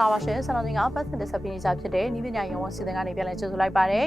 လာပါရှင်ဆန္ဒတင်ကပတ်စင်တက်ဆက်ပေးနေကြဖြစ်တဲ့ဤပညာရုံးဝန်စီစဉ်ကနေပြန်လည်ကြိုဆိုလိုက်ပါတယ်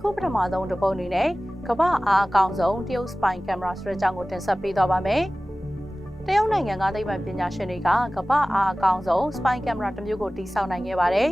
ခုပထမဆုံးတစ်ပုတ်အနေနဲ့ကမ္ဘာအားအကောင်ဆုံးတရုတ်စပိုင်ကင်မရာဆိုတဲ့အကြောင်းကိုတင်ဆက်ပေးသွားပါမယ်တရုတ်နိုင်ငံကသိပ္ပံပညာရှင်တွေကကမ္ဘာအားအကောင်ဆုံးစပိုင်ကင်မရာတစ်မျိုးကိုတည်ဆောက်နိုင်ခဲ့ပါတယ်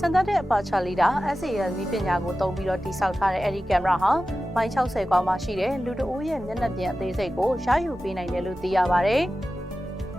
စံသက်တဲ့ aperture leader SAL နည်းပညာကိုသုံးပြီးတော့တည်ဆောက်ထားတဲ့အဲဒီကင်မရာဟာမိုင်60ကွာမှာရှိတဲ့လူတအိုးရဲ့မျက်နှာပြင်အသေးစိတ်ကိုရယူပေးနိုင်တယ်လို့သိရပါတယ်။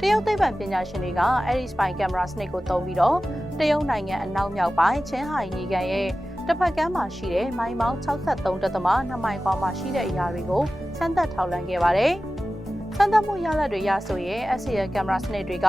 တရုတ်သိပ္ပံပညာရှင်တွေကအဲဒီ spy camera snake ကိုသုံးပြီးတော့တရုတ်နိုင်ငံအနောက်မြောက်ပိုင်းချင်းဟိုင်ညီကန်ရဲ့တစ်ဖက်ကမ်းမှာရှိတဲ့မိုင်ပေါင်း63.2မိုင်ကွာမှာရှိတဲ့အရာတွေကိုစမ်းသပ်ထောက်လှမ်းခဲ့ပါတယ်။စမ်းသပ်မှုရလဒ်တွေရဆိုရင် SCL camera snake တွေက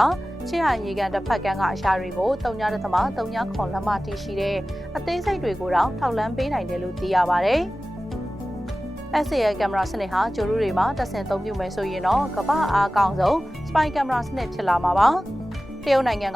ချင်းဟိုင်ညီကန်တစ်ဖက်ကမ်းကအရာတွေကို3.3ခွန်လက်မတီးရှိတဲ့အသေးစိတ်တွေကိုတော့ထောက်လှမ်းပေးနိုင်တယ်လို့သိရပါတယ်။ SCL ကင်မရာစနစ်ဟာဂျိုရူတွေမှာတက်ဆင်သုံးပြုမယ်ဆိုရင်တော့ကမ္ဘာအားကောင်းဆုံး spy ကင်မရာစနစ်ဖြစ်လာမှာပါ။တရုတ်နိုင်ငံက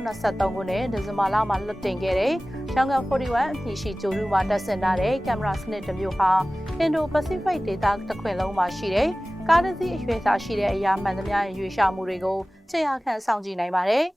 2023ခုနှစ်ဒီဇင်ဘာလမှာလွတ်တင်ခဲ့တဲ့ Younger 41အဖြစ်ရှိဂျိုရူမှာတက်ဆင်ထားတဲ့ကင်မရာစနစ်တစ်မျိုးဟာ Indo-Pacific ဒေသတစ်ခွင်လုံးမှာရှိတဲ့ကားတစ်စီးအရွယ်စားရှိတဲ့အရာမှန်သမျှရဲ့ရွေးရှာမှုတွေကိုခြေရာခံစောင့်ကြည့်နိုင်ပါတယ်။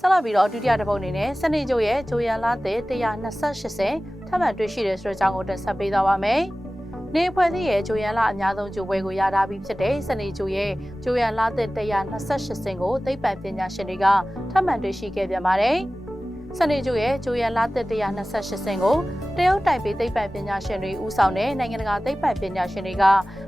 ဆက်လက်ပြီးတော့ဒုတိယတစ်ပုတ်အနေနဲ့စနေကျိုရဲ့ဂျိုယန်လာတဲ့128 ထပ်မံတွေ့ရှိတဲ့ဆိုတဲ့အကြောင်းကိုတင်ဆက်ပေးသွားပါမယ်။နေဖွဲ့သည့်ရဲ့ဂျိုယန်လာအများဆုံးဂျိုပွဲကိုရထားပြီးဖြစ်တဲ့စနေကျိုရဲ့ဂျိုယန်လာတဲ့128စင်ကိုသိပ္ပံပညာရှင်တွေကထပ်မံတွေ့ရှိခဲ့ပြန်ပါတယ်။စနေကျိုရဲ့ဂျိုယန်လာတဲ့128စင်ကိုတရုတ်တိုင်ပေသိပ္ပံပညာရှင်တွေဦးဆောင်တဲ့နိုင်ငံတကာသိပ္ပံပညာရှင်တွေက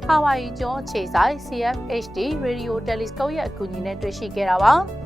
ဟာဝိုင်ယီကျွန်းအခြေစိုက် CFHD Radio Telescope ရဲ့အကူအညီနဲ့တွေ့ရှိခဲ့တာပါ။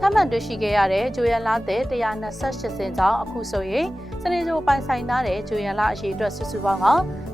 ထပ်မံတွေ့ရှိခဲ့ရတဲ့ဂျိုယန်လာတဲ့128စင်ကြောင့်အခုဆိုရင်စနေကျိုပိုင်ဆိုင်သားတဲ့ဂျိုယန်လာအရေးအတွက်စုစုပေါင်းက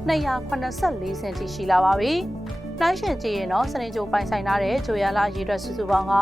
284စင်ထိရှိလာပါပြီ။နိုင်ရှင်ကြည့်ရင်တော့စနေကျိုပိုင်ဆိုင်ထားတဲ့ဂျိုယန်လာအရေးအတွက်စုစုပေါင်းက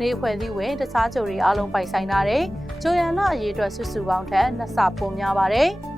နေဖွဲ့သည့်ဝင်တခြားဂျိုတွေအလုံးပိုင်ဆိုင်ထားတဲ့ဂျိုယန်လာအရေးအတွက်စုစုပေါင်းထက်နှစ်ဆပိုများပါတယ်။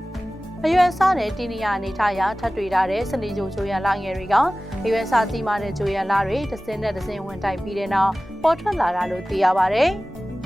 အရွယ်စားတဲ့တီနီယာအနေထားအရထပ်တွေ့ထားတဲ့စနေကျိုဂျိုယန်လာငယ်တွေကအရွယ်စားကြီးမားတဲ့ဂျိုယန်လာတွေတစ်စင်းနဲ့တစ်စင်းဝင်တိုက်ပြီးတဲ့နောက်ပေါ်ထွက်လာတာလို့သိရပါတယ်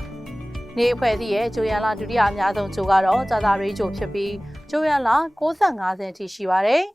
။နေအဖွဲ့အစည်းရဲ့ဂျိုယန်လာဒုတိယအများဆုံးဂျိုကတော့ဂျာတာရီဂျိုဖြစ်ပြီးဂျိုယန်လာ65ဆယ်ထိရှိပါတယ်။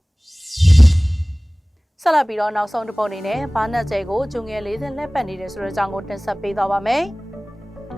ဆက်လက်ပြီးတော့နောက်ဆုံးတစ်ပုတ်အနေနဲ့ဘာနက်ကျဲကိုဂျုံငယ်40လက်ပတ်နေတယ်ဆိုတဲ့အကြောင်းကိုတင်ဆက်ပေးသွားပါမယ်။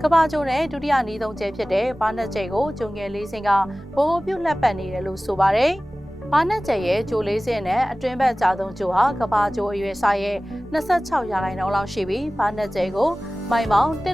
ကဘာကျိုးနဲ့ဒုတိယနေသုံးကျဲဖြစ်တဲ့ဘာနက်ကျဲကိုဂျုံငယ်လေးစင်ကဗဟိုပြုတ်လက်ပတ်နေတယ်လို့ဆိုပါတယ်။ဘာနက်ကျဲရဲ့ဂျိုလေးစင်နဲ့အတွင်းဘက်ကြာဆုံးဂျိုဟာကဘာကျိုးအရွယ်စားရဲ့26ရာခိုင်နှုန်းလောက်ရှိပြီးဘာနက်ကျဲကိုမိုင်ပေါင်း1.2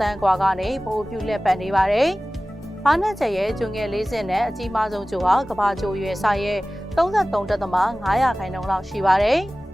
တန်းကွာကနေဗဟိုပြုတ်လက်ပတ်နေပါတယ်။ဘာနက်ချက်ရဲ့ဂျုံငယ်၄၀နဲ့အကြီးမားဆုံးဂျိုဟာကဘာဂျိုရွယ်စားရဲ့33.500ခိုင်နှုန်းလောက်ရှိပါတယ်။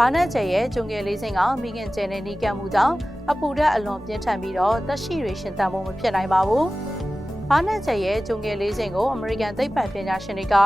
ဘာနက်ကျဲရဲ့ဂျုံငယ်လေးစင်ကမိခင်ကျဲနဲ့နီးကပ်မှုကြောင့်အပူဓာတ်အလွန်ပြင်းထန်ပြီးတော့တက်ရှိတွေရှင်သန်မှုမဖြစ်နိုင်ပါဘူး။ဘာနက်ကျဲရဲ့ဂျုံငယ်လေးစင်ကိုအမေရိကန်သိပ္ပံပညာရှင်တွေက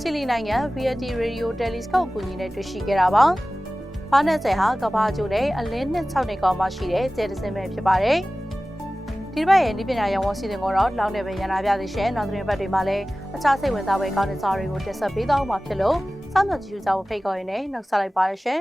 ချီလီနိုင်ငံ VLT Radio Telescope ကူညီနဲ့တွေ့ရှိခဲ့တာပါ။ဘာနက်ကျဲဟာကဘာကျိုနဲ့အလင်းနှစ်6နှစ်ကောင်မှရှိတဲ့ကျဲတစ်စင်ပဲဖြစ်ပါတယ်။ဒီတစ်ပတ်ရဲ့ဒီပညာရောင်းဝစီစဉ်ကိုတော့လောက်နေပဲရန်လာပြသေးရှင်နောက်သတင်းပတ်တွေမှာလည်းအခြားစိတ်ဝင်စားဖွယ်ကောင်းတဲ့စာတွေကိုတင်ဆက်ပေးသွားမှာဖြစ်လို့စောင့်မျှော်ကြည့်ကြဖို့ဖိတ်ခေါ်ရင်းနဲ့နောက်ဆက်လိုက်ပါရရှင်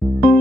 Thank you.